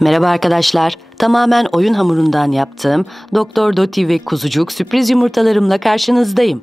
Merhaba arkadaşlar. Tamamen oyun hamurundan yaptığım Doktor Doti ve kuzucuk sürpriz yumurtalarımla karşınızdayım.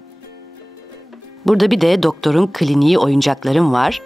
Burada bir de doktorun kliniği oyuncaklarım var.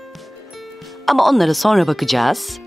Ama onlara sonra bakacağız.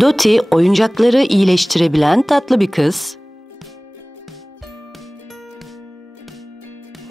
Doti oyuncakları iyileştirebilen tatlı bir kız.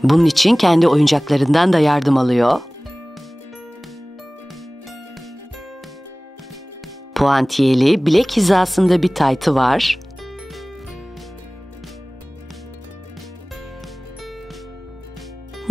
Bunun için kendi oyuncaklarından da yardım alıyor. Puantiyeli, bilek hizasında bir taytı var.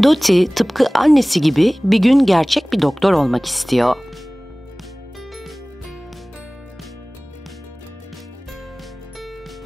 Doti tıpkı annesi gibi bir gün gerçek bir doktor olmak istiyor.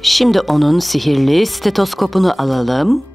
Şimdi onun sihirli stetoskopunu alalım.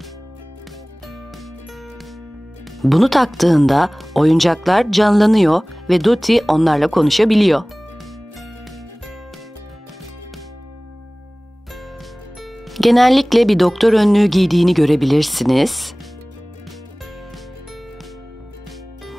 Bunu taktığında oyuncaklar canlanıyor ve Doti onlarla konuşabiliyor. Genellikle bir doktor önlüğü giydiğini görebilirsiniz.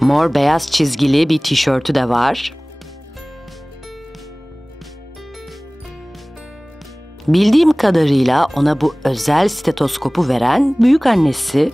Mor beyaz çizgili bir tişörtü de var. Bildiğim kadarıyla ona bu özel stetoskopu veren büyük annesi.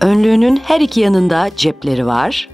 Önlüğünün her iki yanında cepleri var.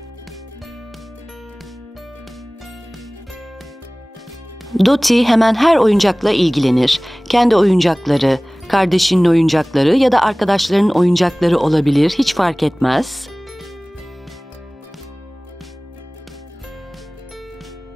Doti hemen her oyuncakla ilgilenir. Kendi oyuncakları, kardeşinin oyuncakları ya da arkadaşlarının oyuncakları olabilir, hiç fark etmez.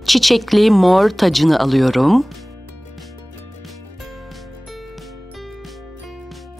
Çiçekli mor tacını alıyorum.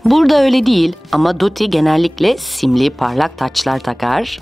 Burada öyle değil ama Doti genellikle simli parlak taçlar takar.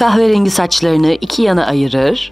Kahverengi saçlarını iki yana ayırır.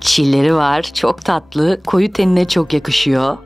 Çilleri var, çok tatlı, koyu tenine çok yakışıyor.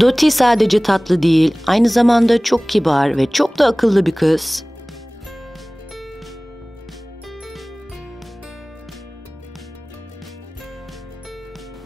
Doti sadece tatlı değil, aynı zamanda çok kibar ve çok da akıllı bir kız.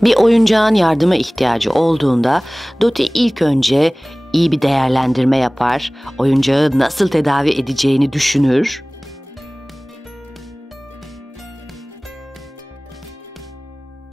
Bir oyuncağın yardıma ihtiyacı olduğunda Doti ilk önce iyi bir değerlendirme yapar, oyuncağı nasıl tedavi edeceğini düşünür.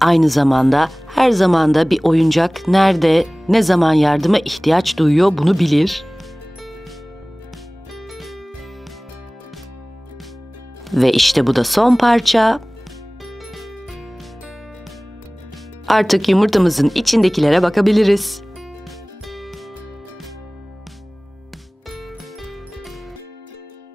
Aynı zamanda her zamanda bir oyuncak nerede, ne zaman yardıma ihtiyaç duyuyor bunu bilir. Ve işte bu da son parça. Artık yumurtamızın içindekilere bakabiliriz.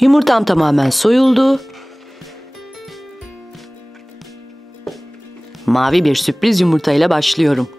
Yumurtam tamamen soyuldu. Mavi bir sürpriz yumurtayla başlıyorum.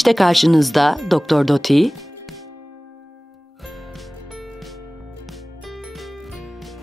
İşte karşınızda Doktor Doti.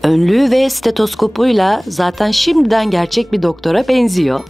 Önlüğü ve stetoskopuyla zaten şimdiden gerçek bir doktora benziyor.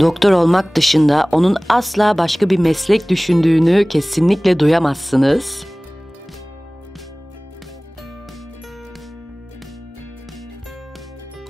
Doktor olmak dışında onun asla başka bir meslek düşündüğünü kesinlikle duyamazsınız.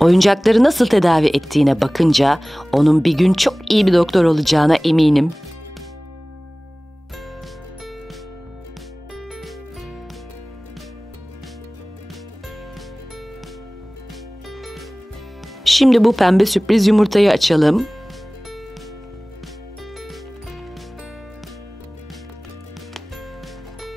Oyuncakları nasıl tedavi ettiğine bakınca onun bir gün çok iyi bir doktor olacağına eminim. Şimdi bu pembe sürpriz yumurtayı açalım.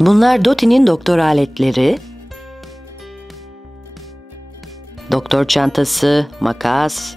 Bunlar Doti'nin doktor aletleri. Doktor çantası, makas.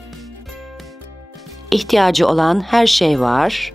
İhtiyacı olan her şey var.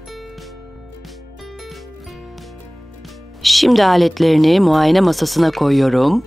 Şimdi aletlerini muayene masasına koyuyorum.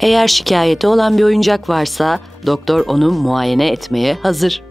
Eğer şikayeti olan bir oyuncak varsa doktor onu muayene etmeye hazır.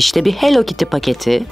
İşte bir Hello Kitty paketi.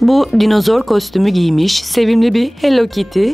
Bu dinozor kostümü giymiş sevimli bir Hello Kitty.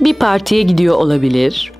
Bir partiye gidiyor olabilir.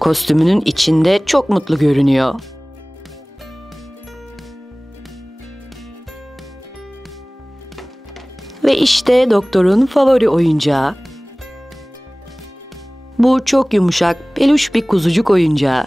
Kostümünün içinde çok mutlu görünüyor. Ve işte doktorun favori oyuncağı. Bu çok yumuşak, peluş bir kuzucuk oyuncağı.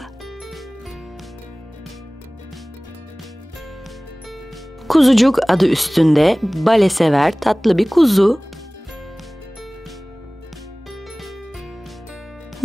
Kuzucuk adı üstünde bale sever tatlı bir kuzu.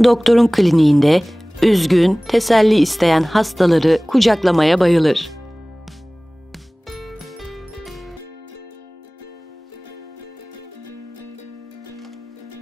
Doktorun kliniğinde üzgün, teselli isteyen hastaları kucaklamaya bayılır.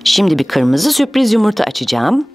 Şimdi bir kırmızı sürpriz yumurta açacağım.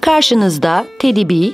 Karşınızda Teddy B.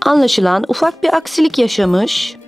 Anlaşılan ufak bir aksilik yaşamış.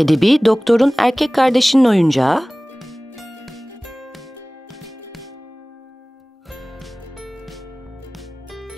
Teddy B, doktorun erkek kardeşinin oyuncağı.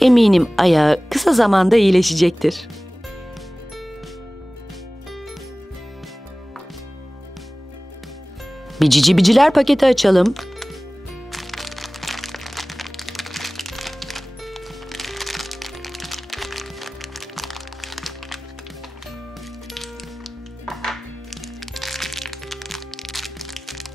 Eminim ayağı kısa zamanda iyileşecektir. Bir cici biciler paketi açalım.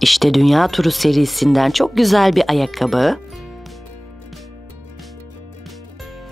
İşte Dünya Turu serisinden çok güzel bir ayakkabı.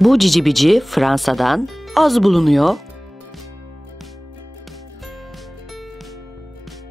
Bu cici bici Fransa'dan az bulunuyor.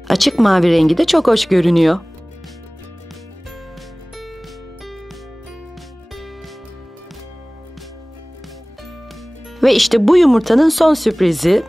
Açık mavi rengi de çok hoş görünüyor. Ve işte bu yumurtanın son sürprizi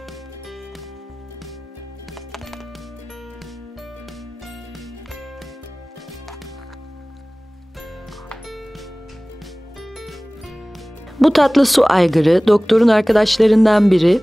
Bu tatlı su aygırı doktorun arkadaşlarından biri.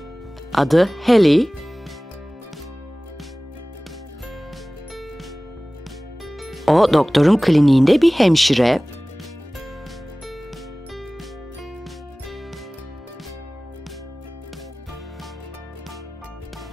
Adı Haley. O doktorun kliniğinde bir hemşire.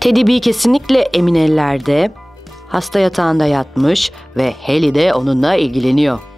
Teddy B kesinlikle emin ellerde. Hasta yatağında yatmış ve Haley de onunla ilgileniyor.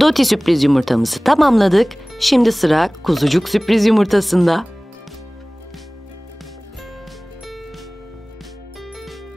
Doti sürpriz yumurtamızı tamamladık. Şimdi sıra kuzucuk sürpriz yumurtasında.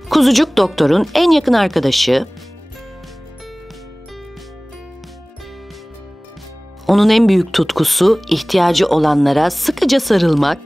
Kuzucuk doktorun en yakın arkadaşı. Onun en büyük tutkusu ihtiyacı olanlara sıkıca sarılmak.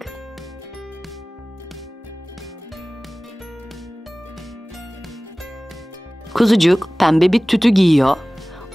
Kuzucuk pembe bir tütü giyiyor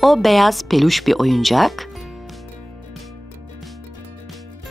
o beyaz peluş bir oyuncak.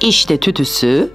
İşte tütüsü.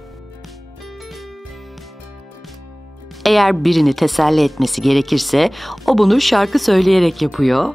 Eğer birini teselli etmesi gerekirse o bunu şarkı söyleyerek yapıyor.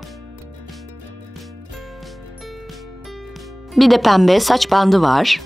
Bir de pembe saç bandı var.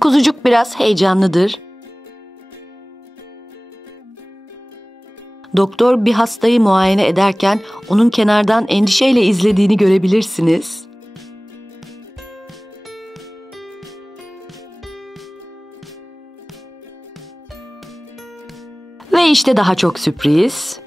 Kuzucuk biraz heyecanlıdır Doktor bir hastayı muayene ederken onun kenardan endişeyle izlediğini görebilirsiniz. Ve işte daha çok sürpriz.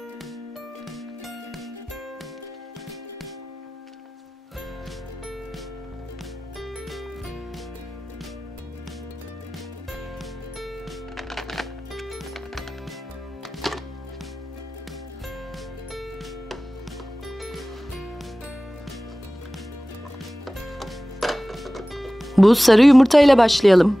Bu sarı yumurta ile başlayalım.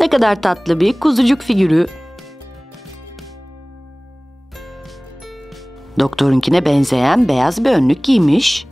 Ne kadar tatlı bir kuzucuk figürü. Doktorunkine benzeyen beyaz bir önlük giymiş.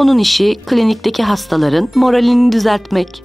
Onun işi klinikteki hastaların moralini düzeltmek.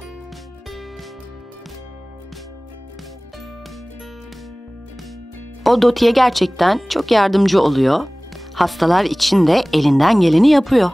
O Doti'ye gerçekten çok yardımcı oluyor. Hastalar için de elinden geleni yapıyor.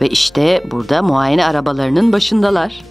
Ve işte burada muayene arabalarının başındalar.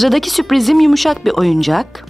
Sıradaki sürprizim yumuşak bir oyuncak.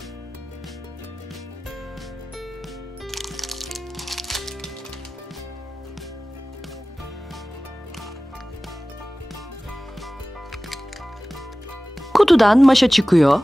Kutudan maşa çıkıyor.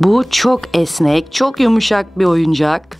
Bu çok esnek, çok yumuşak bir oyuncak.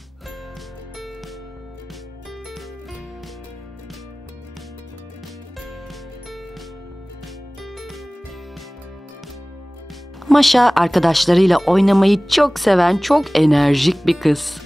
Maşa arkadaşlarıyla oynamayı çok seven, çok enerjik bir kız.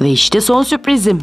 Ve işte son sürprizim.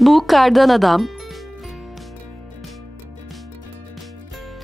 Bu kardan adam.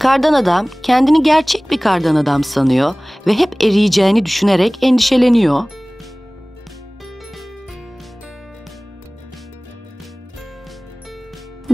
Kardan adam kendini gerçek bir kardan adam sanıyor ve hep eriyeceğini düşünerek endişeleniyor.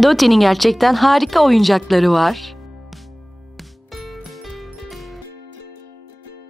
Dotie'nin gerçekten harika oyuncakları var.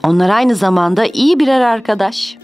Onlar aynı zamanda iyi birer arkadaş.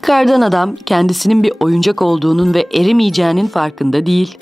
Kardan adam kendisinin bir oyuncak olduğunun ve erimeyeceğinin farkında değil.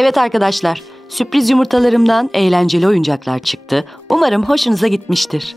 Evet arkadaşlar, sürpriz yumurtalarımdan eğlenceli oyuncaklar çıktı. Umarım hoşunuza gitmiştir.